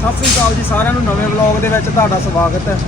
ਸਤਿ ਸ੍ਰੀ ਅਕਾਲ ਜੀ ਸਾਰਿਆਂ ਨੂੰ। ਨਵੇਂ ਵਲੌਗ ਦੇ ਵਿੱਚ ਤੁਹਾਡਾ ਸਵਾਗਤ ਹੈ।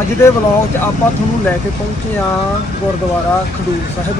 ਅੱਜ ਦੇ ਵਲੌਗ 'ਚ ਆਪਾਂ ਤੁਹਾਨੂੰ ਲੈ ਕੇ ਪਹੁੰਚੇ ਆ ਗੁਰਦੁਆਰਾ ਖਡੂਰ ਸਾਹਿਬ।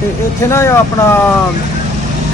ਤੇ ਇੱਥੇ ਨਾ ਆਪਣਾ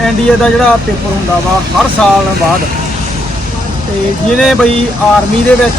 ਐਨਡੀਏ ਦਾ ਜਿਹੜਾ ਪੇਪਰ ਹੁੰਦਾ ਵਾ, ਹਰ ਸਾਲ ਬਾਅਦ। ਤੇ ਜਿਹਨੇ ਬਈ ਆਰਮੀ ਦੇ ਵਿੱਚ,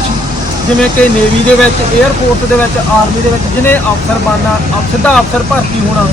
ਜਿਵੇਂ ਕਿ ਨੇਵੀ ਦੇ ਵਿੱਚ 에ਅਰਫੋਰਸ ਦੇ ਵਿੱਚ, ਆਰਮੀ ਦੇ ਵਿੱਚ ਜਿਹਨੇ ਅਫਸਰ ਬਣਨਾ, ਅਫ- ਸਿੱਧਾ ਅਫਸਰ ਭਰਤੀ ਹੋਣਾ,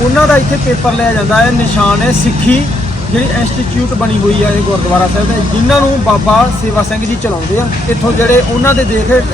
ਉਹਨਾਂ ਦਾ ਇੱਥੇ ਪੇਪਰ ਲਿਆ ਜਾਂਦਾ ਹੈ। ਨਿਸ਼ਾਨ ਹੈ ਸਿੱਖੀ ਜਿਹੜੀ ਇੰਸਟੀਚਿਊਟ ਬਣੀ ਹੋਈ ਆ ਇਹ ਗੁਰਦੁਆਰਾ ਸਾਹਿਬ ਦੇ, ਜਿਨ੍ਹਾਂ ਨੂੰ ਬਾਬਾ ਸੇਵਾ ਸਿੰਘ ਜੀ ਚਲਾਉਂਦੇ ਆ, ਇੱਥੋਂ ਜਿਹੜੇ ਉਹਨਾਂ ਦੇ ਦੇਖ ਹੇਠ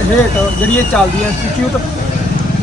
ਜਿਹੜੀ ਇਹ ਚੱਲਦੀ ਹੈ ਇੰਸਟੀਚਿਊਟ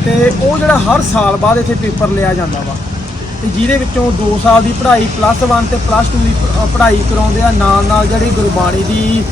ਤੇ ਉਹ ਜਿਹੜਾ ਹਰ ਸਾਲ ਬਾਅਦ ਇੱਥੇ ਪੇਪਰ ਲਿਆ ਜਾਂਦਾ ਵਾ। ਤੇ ਜਿਹਦੇ ਵਿੱਚੋਂ 2 ਸਾਲ ਦੀ ਪੜ੍ਹਾਈ ਪਲੱਸ 1 ਤੇ ਪਲੱਸ 2 ਦੀ ਪੜ੍ਹਾਈ ਕਰਾਉਂਦੇ ਆ ਨਾਲ ਨਾਲ ਜਿਹੜੀ ਗੁਰਬਾਣੀ ਦੀ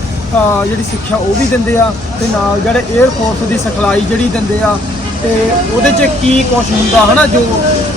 ਜਿਹੜੀ ਸਿੱਖਿਆ ਉਹ ਵੀ ਦਿੰਦੇ ਆ, ਤੇ ਨਾਲ ਜਿਹੜੇ 에ਅਰ ਫੋਰਸ ਦੀ ਸਿਖਲਾਈ ਜਿਹੜੀ ਦਿੰਦੇ ਆ, ਤੇ ਉਹਦੇ 'ਚ ਕੀ ਕੁਝ ਹੁੰਦਾ ਹਨਾ, ਜੋ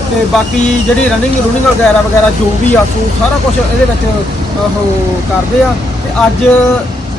ਤੇ ਬਾਕੀ ਜਿਹੜੀ ਰਨਿੰਗ ਰੂਨਿੰਗ ਵਗੈਰਾ ਵਗੈਰਾ ਜੋ ਵੀ ਆ ਸੋ ਸਾਰਾ ਕੁਝ ਇਹਦੇ ਵਿੱਚ ਉਹ ਕਰਦੇ ਆ। ਤੇ ਅੱਜ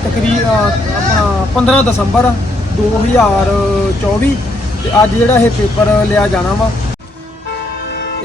ਤਕਰੀਬ ਆਪਣਾ 15 ਦਸੰਬਰ 2024 ਤੇ ਅੱਜ ਜਿਹੜਾ ਇਹ ਪੇਪਰ ਲਿਆ ਜਾਣਾ ਵਾ।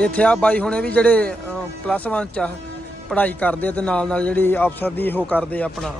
ਇੱਥੇ ਆ ਬਾਈ ਹੁਣੇ ਵੀ ਜਿਹੜੇ ਪਲੱਸ 1 ਚ ਆ, ਪੜ੍ਹਾਈ ਕਰਦੇ ਆ ਤੇ ਨਾਲ ਨਾਲ ਜਿਹੜੀ ਅਫਸਰ ਦੀ ਉਹ ਕਰਦੇ ਆਪਣਾ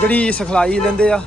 ਜਿਹੜੀ ਸਿਖਲਾਈ ਲੈਂਦੇ ਆ।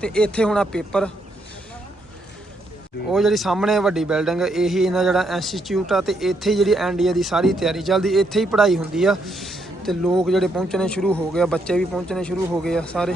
ਤੇ ਇੱਥੇ ਹੋਣਾ ਪੇਪਰ। ਉਹ ਜਿਹੜੀ ਸਾਹਮਣੇ ਵੱਡੀ ਬਿਲਡਿੰਗ ਇਹੀ ਇਹਨਾਂ ਜਿਹੜਾ ਇੰਸਟੀਚਿਊਟ ਆ ਤੇ ਇੱਥੇ ਹੀ ਜਿਹੜੀ ਐਨਡੀਏ ਦੀ ਸਾਰੀ ਤਿਆਰੀ ਚੱਲਦੀ, ਇੱਥੇ ਹੀ ਪੜ੍ਹਾਈ ਹੁੰਦੀ ਆ। ਤੇ ਲੋਕ ਜਿਹੜੇ ਪਹੁੰਚਣੇ ਸ਼ੁਰੂ ਹੋ ਗਏ ਆ, ਬੱਚੇ ਵੀ ਪਹੁੰਚਣੇ ਸ਼ੁਰੂ ਹੋ ਗਏ ਆ ਸਾਰੇ।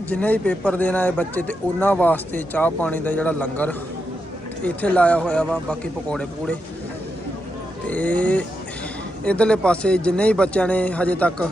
ਜਿੰਨੇ ਵੀ ਪੇਪਰ ਦੇਣ ਆਏ ਬੱਚੇ ਤੇ ਉਹਨਾਂ ਵਾਸਤੇ ਚਾਹ ਪਾਣੀ ਦਾ ਜਿਹੜਾ ਲੰਗਰ ਇੱਥੇ ਲਾਇਆ ਹੋਇਆ ਵਾ, ਬਾਕੀ ਪਕੌੜੇ ਪਕੂੜੇ। ਤੇ ਇਧਰਲੇ ਪਾਸੇ ਜਿੰਨੇ ਹੀ ਬੱਚਿਆਂ ਨੇ ਹਜੇ ਤੱਕ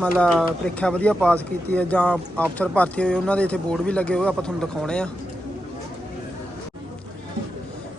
ਮਤਲਬ ਪ੍ਰੀਖਿਆ ਵਧੀਆ ਪਾਸ ਕੀਤੀ ਹੈ ਜਾਂ ਅਫਸਰ ਭਰਤੀ ਹੋਏ, ਉਹਨਾਂ ਦੇ ਇੱਥੇ ਬੋਰਡ ਵੀ ਲੱਗੇ ਹੋਏ, ਆਪਾਂ ਤੁਹਾਨੂੰ ਦਿਖਾਉਣੇ ਆ।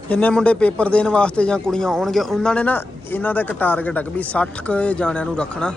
ਜਿੰਨੇ ਮੁੰਡੇ ਪੇਪਰ ਦੇਣ ਵਾਸਤੇ ਜਾਂ ਕੁੜੀਆਂ ਆਉਣਗੇ, ਉਹਨਾਂ ਨੇ ਨਾ ਇਹਨਾਂ ਦਾ ਇੱਕ ਟਾਰਗੇਟ ਹੈ ਕਿ ਵੀ 60 ਕੁ ਜਾਣਿਆਂ ਨੂੰ ਰੱਖਣਾ।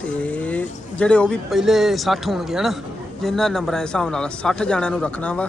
ਤੇ ਜਿਹੜੇ ਉਹ ਵੀ ਪਹਿਲੇ 60 ਹੋਣਗੇ ਹਨਾ ਜਿਨ੍ਹਾਂ ਨੰਬਰਾਂ ਦੇ ਹਿਸਾਬ ਨਾਲ 60 ਜਾਣਿਆਂ ਨੂੰ ਰੱਖਣਾ ਵਾ।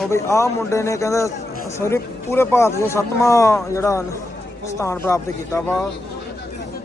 ਉਹ ਬਈ ਆਹ ਮੁੰਡੇ ਨੇ ਕਹਿੰਦਾ, ਸਾਰੇ, ਪੂਰੇ ਭਾਰਤ ਦੇ ਸੱਤਵਾਂ ਜਿਹੜਾ ਸਥਾਨ ਪ੍ਰਾਪਤ ਕੀਤਾ ਵਾ,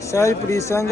ਸਹਿਜਪ੍ਰੀਤ ਸਿੰਘ।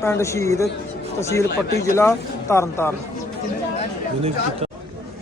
ਪਿੰਡ ਸ਼ਹੀਦ ਤਹਿਸੀਲ ਪੱਟੀ ਜ਼ਿਲ੍ਹਾ ਤਰਨਤਾਰਨ।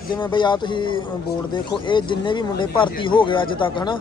ਜਿਵੇਂ ਬਈ ਆ ਤੁਸੀਂ ਬੋਰਡ ਦੇਖੋ ਇਹ ਜਿੰਨੇ ਵੀ ਮੁੰਡੇ ਭਰਤੀ ਹੋ ਗਏ ਅੱਜ ਤੱਕ ਹਨਾ?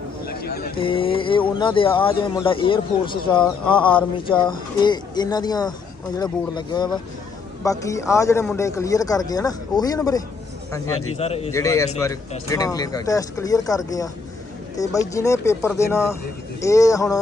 ਤੇ ਇਹ ਉਹਨਾਂ ਦੇ ਆ ਜਿਵੇਂ ਮੁੰਡਾ 에ਅਰ ਫੋਰਸ ਚ ਆ ਆ ਆਰਮੀ ਚ ਇਹ ਇਹਨਾਂ ਦੀਆਂ ਜਿਹੜਾ ਬੋਰਡ ਲੱਗਿਆ ਹੋਇਆ ਵਾ। ਬਾਕੀ ਆ ਜਿਹੜੇ ਮੁੰਡੇ ਕਲੀਅਰ ਕਰ ਗਏ ਹਨਾ? ਉਹੀ ਹਨ ਵੀਰੇ? ਹਾਂਜੀ ਹਾਂਜੀ। ਜਿਹੜੇ ਇਸ ਵਾਰ ਰਿਟਨ ਕਲੀਅਰ ਕਰ ਗਏ। ਟੈਸਟ ਕਲੀਅਰ ਕਰ ਗਏ ਆ। ਤੇ ਬਾਈ ਜਿਹਨੇ ਪੇਪਰ ਦੇਣਾ, ਇਹ ਹੁਣ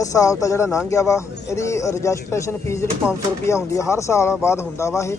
ਇਸ ਸਾਲ ਤਾਂ ਜਿਹੜਾ ਲੰਘ ਗਿਆ ਵਾ, ਇਹਦੀ ਰਜਿਸਟ੍ਰੇਸ਼ਨ ਫੀਸ ਜਿਹੜੀ 500 ਰੁਪਿਆ ਹੁੰਦੀ ਆ, ਹਰ ਸਾਲ ਬਾਅਦ ਹੁੰਦਾ ਵਾ ਇਹ।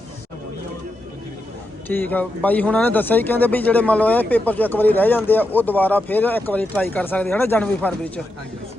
ਠੀਕ ਆ, ਬਾਈ ਹੁਣਾਂ ਨੇ ਦੱਸਿਆ ਹੀ ਕਹਿੰਦੇ ਵੀ ਜਿਹੜੇ ਮੰਨ ਲਓ ਇਹ ਪੇਪਰ 'ਚ ਇੱਕ ਵਾਰੀ ਰਹਿ ਜਾਂਦੇ ਆ, ਉਹ ਦੁਬਾਰਾ ਫਿਰ ਇੱਕ ਵਾਰੀ ਟਰਾਈ ਕਰ ਸਕਦੇ ਹਨਾ, ਜਨਵਰੀ, ਫਰਵਰੀ 'ਚ?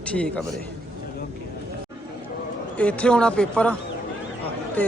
ਠੀਕ ਆ ਵੀਰੇ। ਇੱਥੇ ਹੋਣਾ ਪੇਪਰ, ਤੇ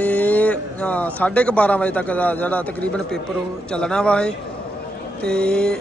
12:30 ਵਜੇ ਤੱਕ ਦਾ ਜਿਹੜਾ ਤਕਰੀਬਨ ਪੇਪਰ ਉਹ ਚੱਲਣਾ ਵਾ ਇਹ। ਤੇ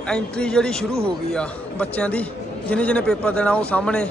ਐਂਟਰੀ ਜਿਹੜੀ ਸ਼ੁਰੂ ਹੋ ਗਈ ਆ ਬੱਚਿਆਂ ਦੀ ਜਿਹਨੇ ਜਿਹਨੇ ਪੇਪਰ ਦੇਣਾ ਉਹ ਸਾਹਮਣੇ,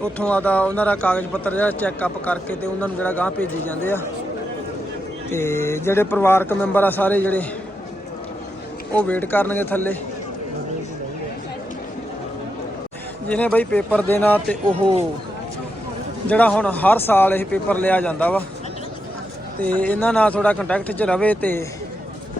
ਉੱਥੋਂ ਆਦਾ ਉਹਨਾਂ ਦਾ ਕਾਗਜ਼ ਪੱਤਰ ਜਿਹੜਾ ਚੈੱਕ ਅਪ ਕਰਕੇ ਤੇ ਉਹਨਾਂ ਨੂੰ ਜਿਹੜਾ ਗਾਂ ਭੇਜੀ ਜਾਂਦੇ ਆ। ਤੇ ਜਿਹੜੇ ਪਰਿਵਾਰਕ ਮੈਂਬਰ ਆ ਸਾਰੇ ਜਿਹੜੇ, ਉਹ ਵੇਟ ਕਰਨਗੇ ਥੱਲੇ। ਜਿਹਨੇ ਬਈ ਪੇਪਰ ਦੇਣਾ ਤੇ ਉਹ ਜਿਹੜਾ ਹੁਣ ਹਰ ਸਾਲ ਇਹ ਪੇਪਰ ਲਿਆ ਜਾਂਦਾ ਵਾ, ਤੇ ਇਹਨਾਂ ਨਾਲ ਥੋੜਾ ਕੰਟੈਕਟ 'ਚ ਰਵੇ ਤੇ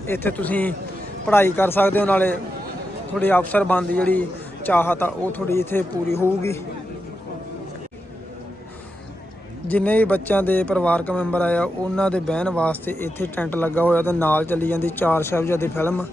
ਇੱਥੇ ਤੁਸੀਂ ਪੜ੍ਹਾਈ ਕਰ ਸਕਦੇ ਹੋ, ਨਾਲੇ ਤੁਹਾਡੀ ਅਫਸਰ ਬਣਨ ਜਿਹੜੀ ਚਾਹਤ ਆ, ਉਹ ਤੁਹਾਡੀ ਇੱਥੇ ਪੂਰੀ ਹੋਊਗੀ। ਜਿੰਨੇ ਵੀ ਬੱਚਿਆਂ ਦੇ ਪਰਿਵਾਰਕ ਮੈਂਬਰ ਆਏ ਆ, ਉਹਨਾਂ ਦੇ ਬਹਿਣ ਵਾਸਤੇ ਇੱਥੇ ਟੈਂਟ ਲੱਗਾ ਹੋਇਆ ਤੇ ਨਾਲ ਚੱਲੀ ਜਾਂਦੀ ਚਾਰ ਸਾਹਿਬਜ਼ਾਦੇ ਫਿਲਮ।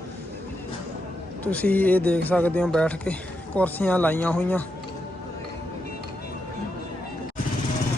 ਤੁਸੀਂ ਇਹ ਦੇਖ ਸਕਦੇ ਹੋ ਬੈਠ ਕੇ, ਕੁਰਸੀਆਂ ਲਾਈਆਂ ਹੋਈਆਂ।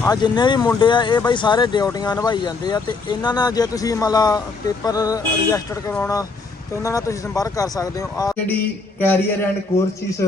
ਆ ਜਿੰਨੇ ਵੀ ਮੁੰਡੇ ਆ, ਇਹ ਬਾਈ ਸਾਰੇ ਡਿਊਟੀਆਂ ਨਿਭਾਈ ਜਾਂਦੇ ਆ ਤੇ ਇਹਨਾਂ ਨਾਲ ਜੇ ਤੁਸੀਂ ਮਤਲਬ ਪੇਪਰ ਰਜਿਸਟਰ ਕਰਵਾਉਣਾ ਤੇ ਉਹਨਾਂ ਨਾਲ ਤੁਸੀਂ ਸੰਪਰਕ ਕਰ ਸਕਦੇ ਹੋ। ਆ ਜਿਹੜੀ ਕੈਰੀਅਰ ਐਂਡ ਕੋਰਸਿਸ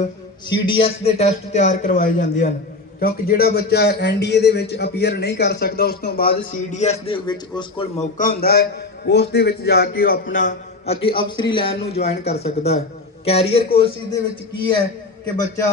ਸੀਡੀਐਸ ਦੇ ਟੈਸਟ ਤਿਆਰ ਕਰਵਾਏ ਜਾਂਦੇ ਹਨ, ਕਿਉਂਕਿ ਜਿਹੜਾ ਬੱਚਾ ਐਨਡੀਏ ਦੇ ਵਿੱਚ ਅਪੀਅਰ ਨਹੀਂ ਕਰ ਸਕਦਾ, ਉਸ ਤੋਂ ਬਾਅਦ ਸੀਡੀਐਸ ਦੇ ਵਿੱਚ ਉਸ ਕੋਲ ਮੌਕਾ ਹੁੰਦਾ ਹੈ, ਉਸ ਦੇ ਵਿੱਚ ਜਾ ਕੇ ਉਹ ਆਪਣਾ ਅੱਗੇ ਅਫਸਰੀ ਲਾਈਨ ਨੂੰ ਜੁਆਇਨ ਕਰ ਸਕਦਾ ਹੈ। ਕੈਰੀਅਰ ਕੋਰਸਿਸ ਦੇ ਵਿੱਚ ਕੀ ਹੈ ਕਿ ਬੱਚਾ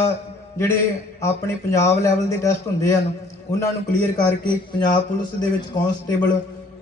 ਜਿਹੜੇ ਆਪਣੇ ਪੰਜਾਬ ਲੈਵਲ ਦੇ ਟੈਸਟ ਹੁੰਦੇ ਹਨ, ਉਹਨਾਂ ਨੂੰ ਕਲੀਅਰ ਕਰਕੇ ਪੰਜਾਬ ਪੁਲਿਸ ਦੇ ਵਿੱਚ ਕਾਂਸਟੇਬਲ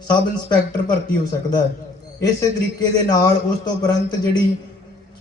ਸਬ ਇੰਸਪੈਕਟਰ ਭਰਤੀ ਹੋ ਸਕਦਾ ਹੈ। ਇਸੇ ਤਰੀਕੇ ਦੇ ਨਾਲ ਉਸ ਤੋਂ ਉਪਰੰਤ ਜਿਹੜੀ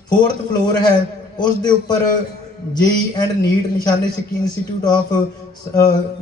ਫੋਰਥ ਫਲੋਰ ਹੈ, ਉਸ ਦੇ ਉੱਪਰ J E E and NEET ਨਿਸ਼ਾਨੇ Sikki institute of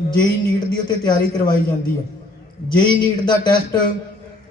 J E E NEET ਦੀ ਉੱਤੇ ਤਿਆਰੀ ਕਰਵਾਈ ਜਾਂਦੀ ਹੈ। ਜੇਈ ਨੀਟ ਦਾ ਟੈਸਟ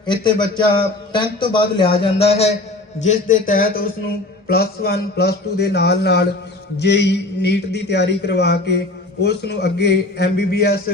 ਇੱਥੇ ਬੱਚਾ 10th ਤੋਂ ਬਾਅਦ ਲਿਆ ਜਾਂਦਾ ਹੈ, ਜਿਸ ਦੇ ਤਹਿਤ ਉਸ ਨੂੰ ਪਲੱਸ 1 ਪਲੱਸ 2 ਦੇ ਨਾਲ ਨਾਲ ਜੇਈ ਨੀਟ ਦੀ ਤਿਆਰੀ ਕਰਵਾ ਕੇ ਉਸ ਨੂੰ ਅੱਗੇ ਐਮਬੀਬੀਐਸ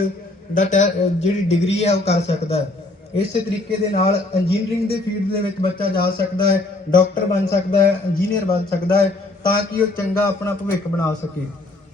ਦਾ ਟੈ- ਜਿਹੜੀ ਡਿਗਰੀ ਹੈ ਉਹ ਕਰ ਸਕਦਾ ਹੈ। ਇਸੇ ਤਰੀਕੇ ਦੇ ਨਾਲ ਇੰਜੀਨੀਅਰਿੰਗ ਦੇ ਫੀਲਡ ਦੇ ਵਿੱਚ ਬੱਚਾ ਜਾ ਸਕਦਾ ਹੈ ਡਾਕਟਰ ਬਣ ਸਕਦਾ ਹੈ ਇੰਜੀਨੀਅਰ ਬਣ ਸਕਦਾ ਹੈ, ਤਾਂ ਕਿ ਉਹ ਚੰਗਾ ਆਪਣਾ ਭਵਿੱਖ ਬਣਾ ਸਕੇ।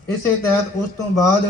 ਇਸੇ ਤਹਿਤ ਉਸ ਤੋਂ ਬਾਅਦ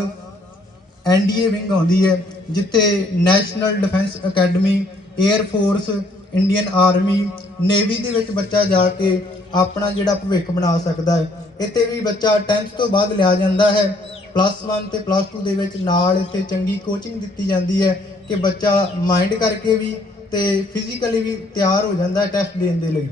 ਐਨਡੀਏ ਵਿੰਗ ਆਉਂਦੀ ਹੈ, ਜਿੱਥੇ national defence academy air force Indian army navy ਦੇ ਵਿੱਚ ਬੱਚਾ ਜਾ ਕੇ ਆਪਣਾ ਜਿਹੜਾ ਭਵਿੱਖ ਬਣਾ ਸਕਦਾ ਹੈ। ਇੱਥੇ ਵੀ ਬੱਚਾ 10th ਤੋਂ ਬਾਅਦ ਲਿਆ ਜਾਂਦਾ ਹੈ ਪਲੱਸ 1 ਤੇ ਪਲੱਸ 2 ਦੇ ਵਿੱਚ ਨਾਲ ਇੱਥੇ ਚੰਗੀ ਕੋਚਿੰਗ ਦਿੱਤੀ ਜਾਂਦੀ ਹੈ ਕਿ ਬੱਚਾ ਮਾਈਂਡ ਕਰਕੇ ਵੀ ਤੇ ਫਿਜ਼ੀਕਲੀ ਵੀ ਤਿਆਰ ਹੋ ਜਾਂਦਾ ਹੈ ਟੈਸਟ ਦੇਣ ਦੇ ਲਈ।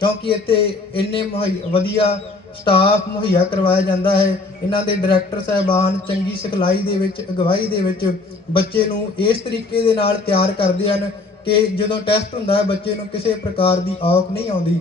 ਕਿਉਂਕਿ ਇੱਥੇ ਇੰਨੇ ਮੁਹੱਈਆ ਵਧੀਆ ਸਟਾਫ ਮੁਹੱਈਆ ਕਰਵਾਇਆ ਜਾਂਦਾ ਹੈ। ਇਹਨਾਂ ਦੇ ਡਾਇਰੈਕਟਰ ਸਾਹਿਬਾਨ ਚੰਗੀ ਸਿਖਲਾਈ ਦੇ ਵਿੱਚ, ਅਗਵਾਈ ਦੇ ਵਿੱਚ ਬੱਚੇ ਨੂੰ ਇਸ ਤਰੀਕੇ ਦੇ ਨਾਲ ਤਿਆਰ ਕਰਦੇ ਹਨ ਕਿ ਜਦੋਂ ਟੈਸਟ ਹੁੰਦਾ ਹੈ ਬੱਚੇ ਨੂੰ ਕਿਸੇ ਪ੍ਰਕਾਰ ਦੀ ਔਖ ਨਹੀਂ ਆਉਂਦੀ।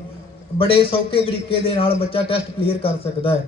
ਬੜੇ ਸੌਖੇ ਤਰੀਕੇ ਦੇ ਨਾਲ ਬੱਚਾ ਟੈਸਟ ਕਲੀਅਰ ਕਰ ਸਕਦਾ ਹੈ।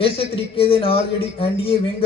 ਇਸੇ ਤਰੀਕੇ ਦੇ ਨਾਲ ਜਿਹੜੀ ਐਨਡੀਏ ਵਿੰਗ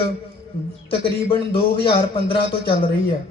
ਤਕਰੀਬਨ 2015 ਤੋਂ ਚੱਲ ਰਹੀ ਹੈ।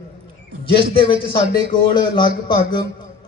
ਜਿਸ ਦੇ ਵਿੱਚ ਸਾਡੇ ਕੋਲ ਲਗਭਗ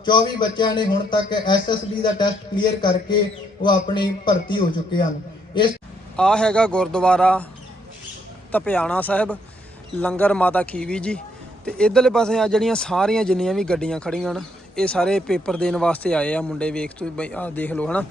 24 ਬੱਚਿਆਂ ਨੇ ਹੁਣ ਤੱਕ ਐਸਐਸਬੀ ਦਾ ਟੈਸਟ ਕਲੀਅਰ ਕਰਕੇ ਉਹ ਆਪਣੀ ਭਰਤੀ ਹੋ ਚੁੱਕੇ ਹਨ। ਇਸ ਆ ਹੈਗਾ ਗੁਰਦੁਆਰਾ ਤਪਿਆਣਾ ਸਾਹਿਬ, ਲੰਗਰ ਮਾਤਾ ਖੀਵੀ ਜੀ। ਤੇ ਇਧਰਲੇ ਪਾਸੇ ਆ ਜਿਹੜੀਆਂ ਸਾਰੀਆਂ ਜਿੰਨੀਆਂ ਵੀ ਗੱਡੀਆਂ ਖੜੀਆਂ ਹਨ, ਇਹ ਸਾਰੇ ਪੇਪਰ ਦੇਣ ਵਾਸਤੇ ਆਏ ਆ ਮੁੰਡੇ ਵੇਖ ਤੂੰ ਬਈ ਆ ਦੇਖ ਲਓ, ਹਨਾ।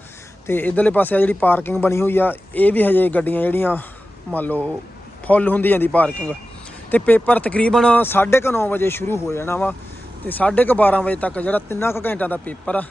ਤੇ ਇਧਰਲੇ ਪਾਸੇ ਆ ਜਿਹੜੀ ਪਾਰਕਿੰਗ ਬਣੀ ਹੋਈ ਆ, ਇਹ ਵੀ ਹਜੇ ਗੱਡੀਆਂ ਜਿਹੜੀਆਂ ਮੰਨ ਲਓ ਫੁੱਲ ਹੁੰਦੀ ਜਾਂਦੀ ਪਾਰਕਿੰਗ। ਤੇ ਪੇਪਰ ਤਕਰੀਬਨ 9:30 ਵਜੇ ਸ਼ੁਰੂ ਹੋ ਜਾਣਾ ਵਾ ਤੇ 12:30 ਵਜੇ ਤੱਕ ਜਿਹੜਾ ਤਿੰਨਾਂ ਕੁ ਘੰਟਿਆਂ ਦਾ ਪੇਪਰ ਆ।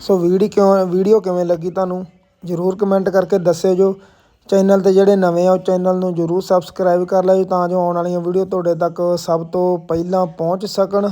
ਸੋ ਵੀਡੀਓ ਕਿਉਂ, ਵੀਡੀਓ ਕਿਵੇਂ ਲੱਗੀ ਤੁਹਾਨੂੰ ਜਰੂਰ ਕਮੈਂਟ ਕਰਕੇ ਦੱਸਿਓ ਜੋ ਚੈਨਲ ਤੇ ਜਿਹੜੇ ਨਵੇਂ ਆ ਉਹ ਚੈਨਲ ਨੂੰ ਜਰੂਰ ਸਬਸਕ੍ਰਾਈਬ ਕਰ ਲਿਓ ਤਾਂ ਜੋ ਆਉਣ ਵਾਲੀਆਂ ਵੀਡੀਓ ਤੁਹਾਡੇ ਤੱਕ ਸਭ ਤੋਂ ਪਹਿਲਾਂ ਪਹੁੰਚ ਸਕਣ।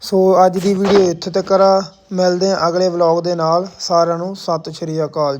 ਸੋ ਅੱਜ ਦੀ ਵੀਡੀਓ ਇੱਥੇ ਤੱਕ ਆ। ਮਿਲਦੇ ਹਾਂ ਅਗਲੇ ਵਲੌਗ ਦੇ ਨਾਲ। ਸਾਰਿਆਂ ਨੂੰ ਸਤਿ ਸ਼੍ਰੀ ਅਕਾਲ ਜੀ।